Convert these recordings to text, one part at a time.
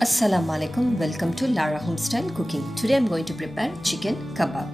Assalamu alaikum, welcome to Lara Homestyle Cooking. Today I'm going to prepare chicken kebab.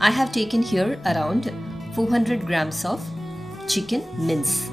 I have taken here around 400 grams of chicken mince.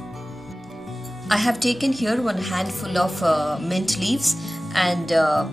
I have taken here one handful of uh, mint leaves and uh,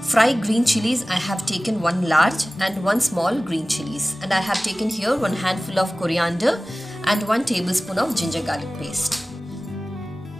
fried green chilies. I have taken one large and one small green chilies. And I have taken here one handful of coriander and one tablespoon of ginger garlic paste.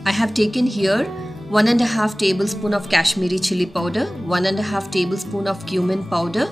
I have taken here one and a half tablespoon of Kashmiri chili powder, one and a half tablespoon of cumin powder,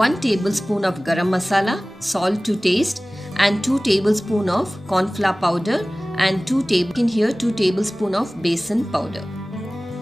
one tablespoon of garam masala, salt to taste, and two tablespoon of corn flour powder, and two table in here two tablespoon of besan powder.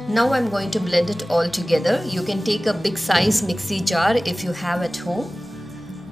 Now I'm going to blend it all together. You can take a big size mixie jar if you have at home.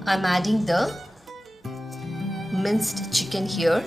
I'm adding the minced chicken here.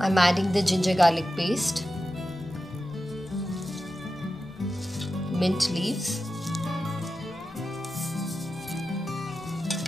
I'm adding the ginger garlic paste mint leaves,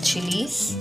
chilies,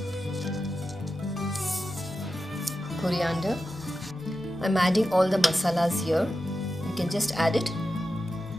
coriander. I'm adding all the masalas here. You can just add it.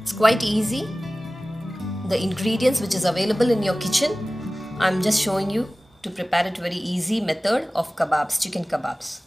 It's quite easy. The ingredients which is available in your kitchen, I'm just showing you to prepare it very easy method of kebabs, chicken kebabs.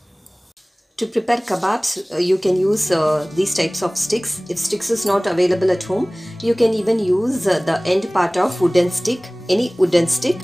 To prepare kebabs, uh, you can use uh, these types of sticks. If sticks is not available at home, you can even use uh, the end part of wooden stick, any wooden stick.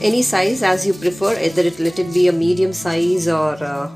Any size as you prefer, either it let it be a medium size or uh,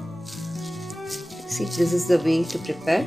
see this is the way to prepare.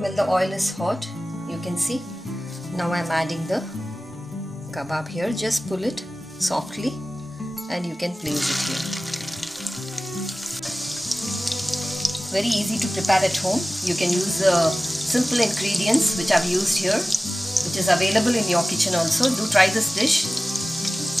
When the oil is hot, you can see. Now I'm adding the kebab here. Just pull it softly and you can place it here. Very easy to prepare at home. You can use uh, simple ingredients which I've used here which is available in your kitchen also. Do try this dish.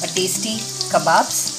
A tasty kebabs,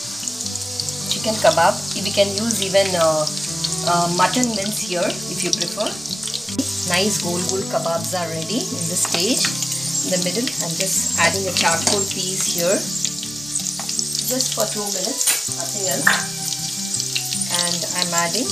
chicken kebab. We can use even uh, uh, mutton mince here if you prefer. Nice gold gold kebabs are ready in this stage. In the middle, I'm just adding a charcoal piece here just for 2 minutes, nothing else. And I'm adding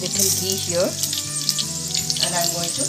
little ghee here and I'm going to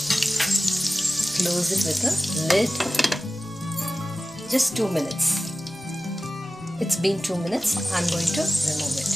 close it with a lid. Just 2 minutes. It's been 2 minutes, I'm going to remove it.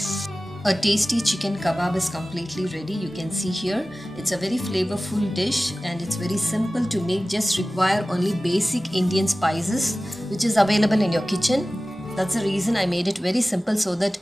A tasty chicken kebab is completely ready. You can see here. It's a very flavorful dish and it's very simple to make. Just require only basic Indian spices which is available in your kitchen that's the reason I made it very simple so that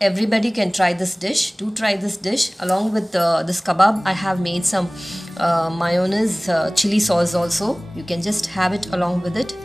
everybody can try this dish. Do try this dish along with uh, this kebab. I have made some uh, mayonnaise uh, chili sauce also. You can just have it along with it.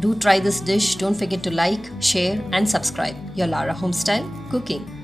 Do try this dish. Don't forget to like, share and subscribe. Your Lara Homestyle Cooking.